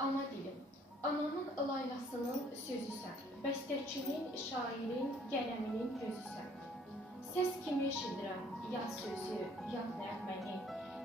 Ana dilim, ananın laylasının sözüsən, bəstəçinin, şairin, qələminin gözüsən. Səs kimi eşidirəm, yad sözü, yad nəğməni.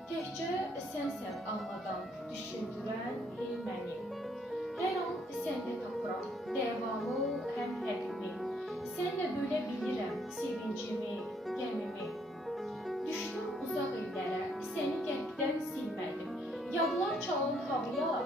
Təkcə sənsən anladan, düşündürən hey məni. Hər an səndə tapıram, dəvamı, həm həqimi. Sənlə bölə bilirəm sevincimi, qəmimi. Düşdüm uzaq illərə, səni qəlbdən silmədim. Yadlar çalın havaya,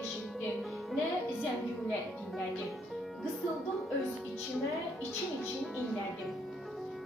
eşitdim, nə zəmbilə dinlədim. Qısıldım öz içimə, için-için inlədim.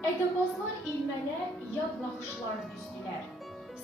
Ədəbazlar ilmənə yad naxışlar düzdülər.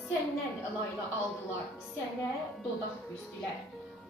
Səndən layla aldılar, sənə dodaq büzdülər.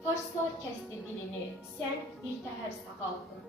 Farslar kəsdi dilini, sən bir təhər sağaldın.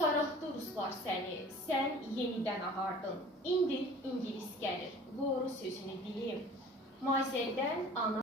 Saraltdı ruslar səni, sən yenidən ağardın. İndi ingilis gəlir, qoru sözünü dilim. Mazərdən ana